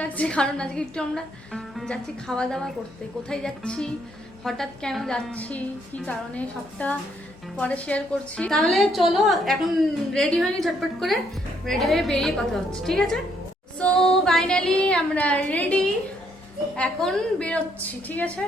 লাগছে, কারণ আজকে একটু আমরা যাচ্ছি খাওয়া দাওয়া করতে। কোথায় যাচ্ছি? হঠাৎ কেন যাচ্ছি? কি কারণে? সবটা পরে শেয়ার করছি। তাহলে চলো, এখন রেডি হয়নি ঝটপট করে রেডি হয়ে বেরিয়ে কথা হচ্ছে, ঠিক আছে? সো ফাইনালি আমরা রেডি এখন বেরোচ্ছি, ঠিক আছে?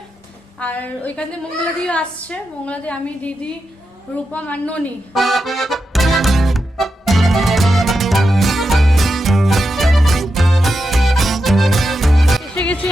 আর ওইখান থেকে মঙ্গলাদিও আসছে। মঙ্গলাদি, আমি, দিদি, রূপম আর ননি।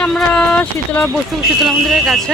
আমরা শীতলা, বসু, শীতলা মন্দিরের কাছে।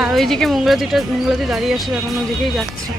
আর ওইদিকে মঙ্গলাদিটা মঙ্গলাদি দাঁড়িয়ে আছে, এখন ওইদিকেই যাচ্ছে।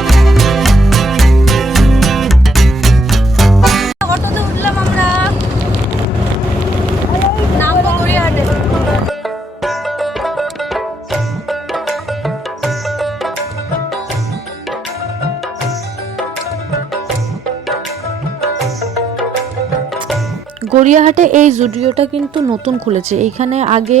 গড়িয়াহাটে এই জুডিওটা কিন্তু নতুন খুলেছে। এইখানে আগে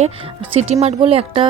সিটি মার্ট বলে একটা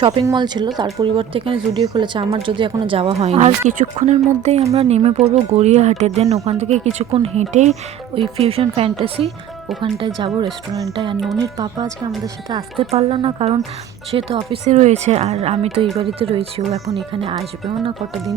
শপিং মল ছিল তার পরিবর্তে এখানে জুডিও খুলেছে। আমার যদি এখনও যাওয়া হয়নি। আর কিছুক্ষণের মধ্যেই আমরা নেমে পড়ব গড়িয়াহাটে। দেন ওখান থেকে কিছুক্ষণ হেঁটেই ওই ফিউশন ফ্যান্টাসি ওখানটায় যাব রেস্টুরেন্টটায় আর ননির পাপা আজকে আমাদের সাথে আসতে পারল না কারণ সে তো অফিসে রয়েছে আর আমি তো এই বাড়িতে রয়েছি ও এখন এখানে আসবেও না কটা দিন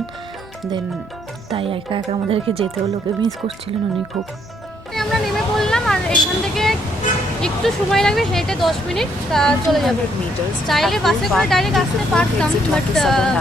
দেন তাই একা একা আমাদেরকে যেতে হলো ওকে মিস করছিলেন উনি খুব। আমরা এখান থেকে একটু সময় লাগবে হেঁটে দশ মিনিট তা চলে যাবে। চাইলে বাসে করে ডাইরেক্ট আসতে পারতাম বাট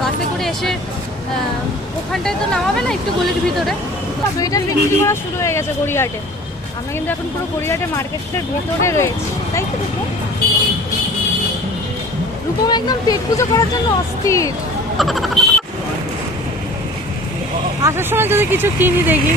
বাসে করে এসে ওখানটায় তো নামাবে না একটু গলির ভিতরে। সোয়েটার বিক্রি করা শুরু হয়ে গেছে গড়িয়াহাটে। আমরা কিন্তু এখন পুরো গড়িয়াহাটে মার্কেটের ভেতরে রয়েছি। তাই তো রূপম? রূপম একদম পেট পুজো করার জন্য অস্থির। আসার সময় যদি কিছু কিনি দেখি।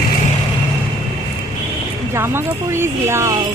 জামা কাপড় ইজ লাভ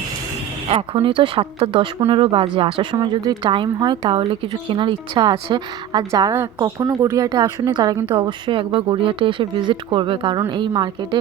এখনই তো সাতটা দশ পনেরো বাজে। আসার সময় যদি টাইম হয় তাহলে কিছু কেনার ইচ্ছা আছে। আর যারা কখনো গড়িয়াহাটে আসেনি তারা কিন্তু অবশ্যই একবার গড়িয়াহাটে এসে ভিজিট করবে। কারণ এই মার্কেটে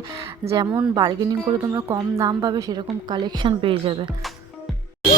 যেমন বার্গেনিং করে তোমরা কম দাম পাবে সেরকম কালেকশন পেয়ে যাবে।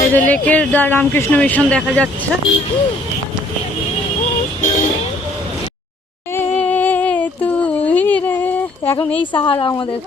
এই যে লেকের দা রামকৃষ্ণ মিশন দেখা যাচ্ছে। এখন এই সাহারা আমাদের।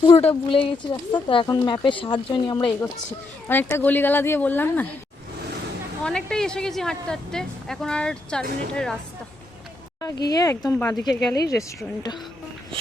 পুরোটা ভুলে গেছি রাস্তা তো এখন ম্যাপের সাহায্য নিয়ে আমরা এগোচ্ছি। অনেকটা গলিগালা দিয়ে বললাম না? অনেকটাই এসে গেছি হাঁটতে হাঁটতে এখন আর চার মিনিটের রাস্তা। গিয়ে একদম বাঁদিকে গেলেই রেস্টুরেন্টটা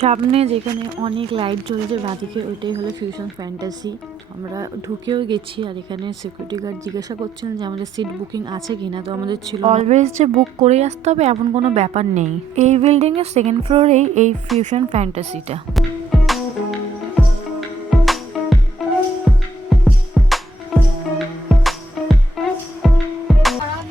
সামনে যেখানে অনেক লাইট জ্বলছে বাঁদিকে ওইটাই হলো ফিউশন ফ্যান্টাসি আমরা ঢুকেও গেছি আর এখানে সিকিউরিটি গার্ড জিজ্ঞাসা করছিলেন যে আমাদের সিট বুকিং আছে কিনা তো আমাদের ছিল অলওয়েজ যে বুক করেই আসতে হবে এমন কোনো ব্যাপার নেই। এই বিল্ডিংয়ের সেকেন্ড ফ্লোরেই এই ফিউশন ফ্যান্টাসিটা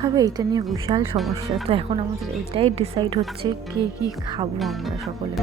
খাবে? এটা নিয়ে বিশাল সমস্যা। তো এখন আমাদের এটাই ডিসাইড হচ্ছে কে কী খাব আমরা সকলে।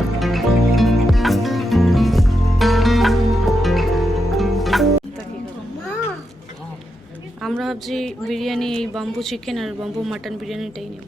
আমরা ভাবছি বিরিয়ানি, এই বাম্বু চিকেন আর বাম্বু মাটন বিরিয়ানিটাই নেব।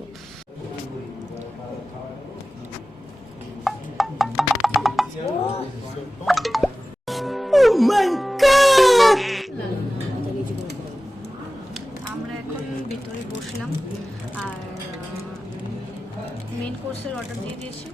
মেন অর্ডার দিয়ে দিয়েছি।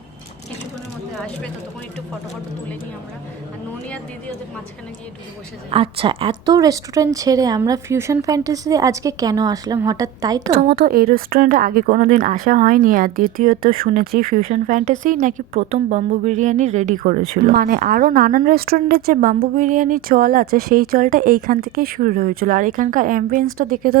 কিছুক্ষণের মধ্যে আসবে ততক্ষণ একটু ফটো ফটো তুলে নিই আমরা। আর ননি আর দিদি ওদের মাঝখানে গিয়ে ঢুকে বসে যায়। আচ্ছা এত রেস্টুরেন্ট ছেড়ে আমরা ফিউশন ফ্যান্টাসিতে আজকে কেন আসলাম? হঠাৎ তাই তো? প্রথমত এই রেস্টুরেন্টে আগে কোনোদিন আসা হয়নি আর দ্বিতীয়ত শুনেছি ফিউশন ফ্যান্টাসি নাকি প্রথম বাম্বু বিরিয়ানি রেডি করেছিল। মানে আরও নানান রেস্টুরেন্টের যে বাম্বু বিরিয়ানি চল আছে সেই চলটা এইখান থেকেই শুরু হয়েছিল। আর এখানকার অ্যাম্বিয়েন্সটা দেখে তো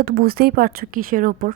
বুঝতেই পারছ কিসের ওপর।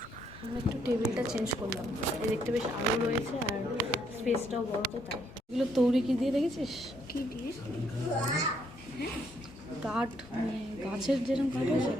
আমরা একটু টেবিলটা চেঞ্জ করলাম। এই দেখতে বেশ আলো রয়েছে আর স্পেসটাও বড় তো তাই। এগুলো তৌরি কি দিয়ে দেখেছিস কি দিয়ে? কাঠ মানে গাছের যেরকম কাঠ আছে?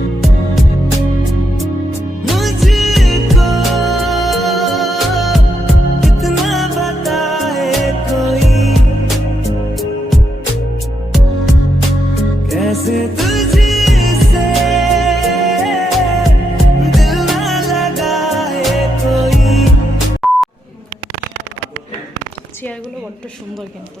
বড্ড সুন্দর কিন্তু।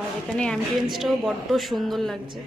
আর এখানে অ্যাম্বিয়েন্সটাও বড্ড সুন্দর লাগছে।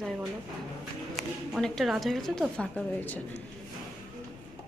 যাই বলো। অনেকটা রাত হয়ে গেছে তো ফাঁকা রয়েছে।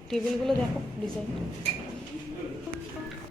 টেবিলগুলো দেখো ডিজাইন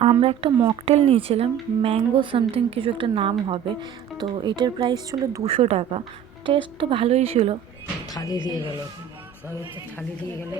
আমরা একটা মকটেল নিয়েছিলাম ম্যাঙ্গো সামথিং কিছু একটা নাম হবে। তো এটার প্রাইস ছিল দুশো টাকা। টেস্ট তো ভালোই ছিল। থালি দিয়ে গেল। থালি দিয়ে গেল।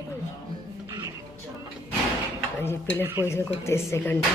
এই যে প্লেট পরিষ্কার করতে এসছে এখানটা।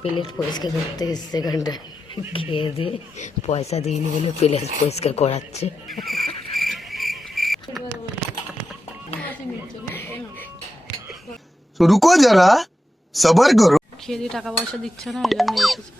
প্লেট পরিষ্কার করতে এসছে এখানটা। খেয়ে দিয়ে পয়সা দিইনি বলে প্লেট পরিষ্কার করাচ্ছে। রুকো যারা সবার করো। খেয়ে দিয়ে টাকা পয়সা দিচ্ছে না এজন্য এসেছে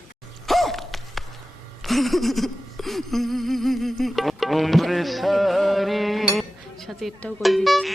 সাথে এটাও করে দিচ্ছে।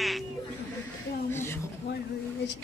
সময় হয়ে গেছে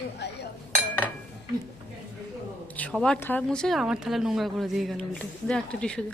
সবার থালা মুছে আমার থালা নোংরা করে দিয়ে গেল উল্টে। দে একটা টিস্যু দে।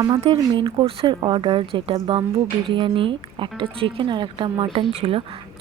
আমাদের মেন কোর্সের অর্ডার যেটা বাম্বু বিরিয়ানি একটা চিকেন আর একটা মাটন ছিল,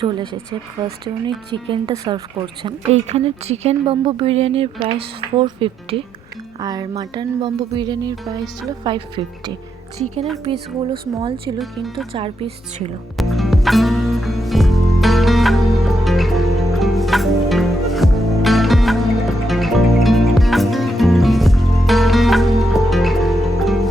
চলে এসেছে। ফার্স্টে উনি চিকেনটা সার্ভ করছেন। এইখানে চিকেন বাম্বু বিরিয়ানির প্রাইস ফোর ফিফটি আর মাটন বাম্বু বিরিয়ানির প্রাইস ছিল ফাইভ ফিফটি চিকেনের পিসগুলো স্মল ছিল, কিন্তু চার পিস ছিল।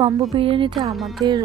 বাম্বু বিরিয়ানিতে আমাদের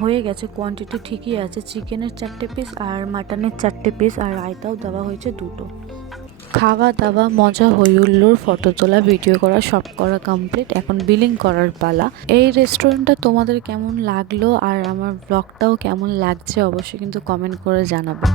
হয়ে গেছে কোয়ান্টিটি ঠিকই আছে। চিকেনের চারটে পিস আর মাটনের চারটে পিস আর রায়তাও দেওয়া হয়েছে দুটো। খাওয়া দাওয়া মজা হই হুল্লোড় ফটো তোলা ভিডিও করা সব করা কমপ্লিট এখন বিলিং করার পালা। এই রেস্টুরেন্টটা তোমাদের কেমন লাগল আর আমার ব্লগটাও কেমন লাগছে অবশ্যই কিন্তু কমেন্ট করে জানাবে।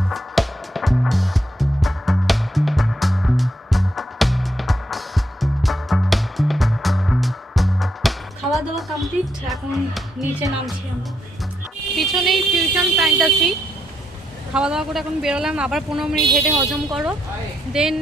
কমপ্লিট এখন নিচে নামছি আমরা। পিছনেই ফিউশন ফ্যান্টাসি খাওয়া দাওয়া করে এখন বেরোলাম, আবার পনেরো মিনিট হেঁটে হজম করো। দেন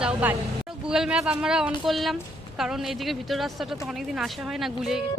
যাও বাড়ি। গুগল ম্যাপ আমরা অন করলাম, কারণ এইদিকে ভিতর রাস্তাটা তো অনেকদিন আসা হয় না, গুলিয়ে গেছে।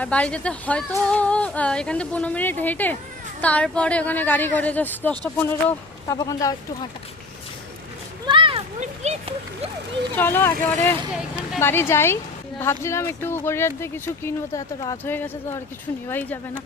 আর বাড়ি যেতে হয়তো এখান থেকে পনেরো মিনিট হেঁটে তারপরে ওখানে গাড়ি করে দশটা পনেরো, তারপর ওখান থেকে একটু হাঁটা। চলো, একেবারে বাড়ি যাই। ভাবছিলাম একটু গড়িয়ার দিয়ে কিছু কিনবো, তো এত রাত হয়ে গেছে তো আর কিছু নেওয়াই যাবে না।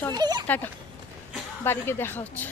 চলো, টাটা। বাড়িকে দেখা হচ্ছে।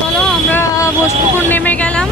চলো, আমরা বোসপুকুর নেমে গেলাম।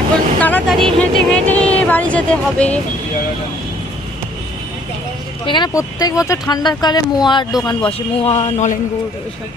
এখন তাড়াতাড়ি হেঁটে হেঁটে বাড়ি যেতে হবে। এখানে প্রত্যেক বছর ঠান্ডার কালে মোয়ার দোকান বসে মোয়া নলেন গুড় এসব।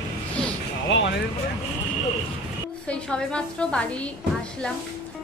সেই সবে মাত্র বাড়ি আসলাম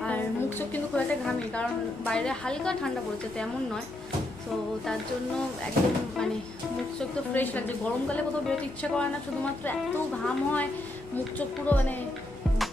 আর মুখ চোখ কিন্তু খুব একটা ঘামি কারণ বাইরে হালকা ঠান্ডা পড়েছে তেমন নয়। তো তার জন্য একদম মানে মুখ চোখ তো ফ্রেশ লাগছে। গরমকালে কোথাও বেরোতে ইচ্ছা করে না শুধুমাত্র এত ঘাম হয় মুখ চোখ পুরো মানে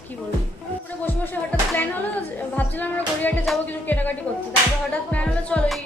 কি বলব? আমরা বসে বসে হঠাৎ প্ল্যান হলো ভাবছিলাম আমরা গড়িয়াহাটে যাব কিছু কেনাকাটি করতে। তারপর হঠাৎ প্ল্যান হলো চলো এই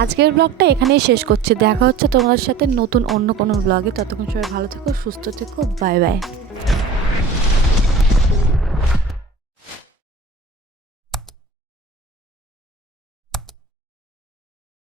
আজকের ব্লগটা এখানেই শেষ করছি। দেখা হচ্ছে তোমাদের সাথে নতুন অন্য কোনো ব্লগে ততক্ষণ সবাই ভালো থেকো, সুস্থ থেকো বাই বাই